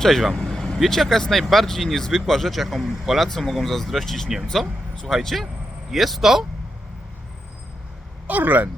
Cześć Wam. Wiecie jaka jest najbardziej niezwykła rzecz, jaką Polacy mogą zazdrościć Niemcom? Słuchajcie, jest to Orlen.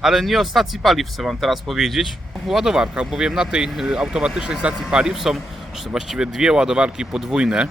Ale nie o stacji paliw chcę Wam teraz powiedzieć. O ładowarkach, bowiem na tej y, automatycznej stacji paliw są czy właściwie dwie ładowarki podwójne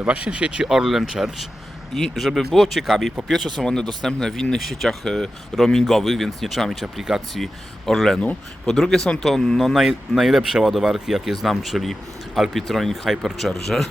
y, właśnie sieci Orlen Church. I żeby było ciekawiej, po pierwsze są one dostępne w innych sieciach y, roamingowych, więc nie trzeba mieć aplikacji Orlenu. Po drugie są to no, naj, najlepsze ładowarki, jakie znam, czyli Alpitronic Hypercharger.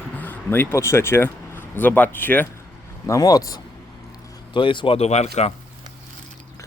No i po trzecie, zobaczcie na moc. To jest ładowarka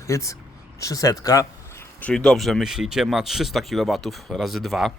Hyc 300, czyli dobrze myślicie, ma 300 kW razy 2,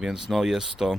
więc no jest to,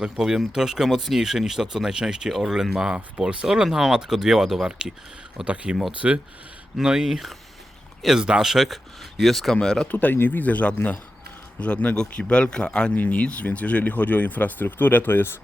że tak powiem, troszkę mocniejsze niż to, co najczęściej Orlen ma w Polsce. Orlen ma, tylko dwie ładowarki o takiej mocy. No i jest daszek, jest kamera. Tutaj nie widzę żadne, żadnego kibelka ani nic, więc jeżeli chodzi o infrastrukturę, to jest,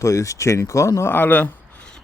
to jest cienko, no ale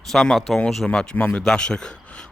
sama to, że mamy daszek,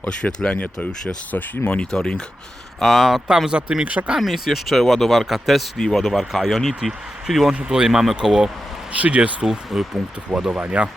oświetlenie, to już jest coś i monitoring. A tam za tymi krzakami jest jeszcze ładowarka Tesla, ładowarka Ionity, czyli łącznie tutaj mamy około 30 punktów ładowania.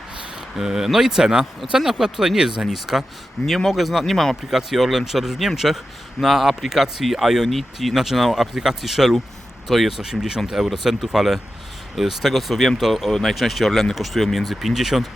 Yy, No i cena. Cena akurat tutaj nie jest za niska. Nie mogę, nie mam aplikacji Orlen Charge w Niemczech. Na aplikacji Ionity, znaczy na aplikacji Shellu to jest 80 eurocentów, ale yy, z tego co wiem, to najczęściej Orleny kosztują między 50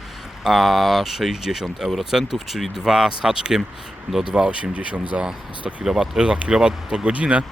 a 60 eurocentów, czyli 2 z haczkiem do 2,80 za 100 kW, za kilowatogodzinę.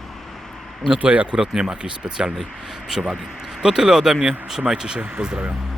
No tutaj akurat nie ma jakiejś specjalnej przewagi. To tyle ode mnie. Trzymajcie się. Pozdrawiam.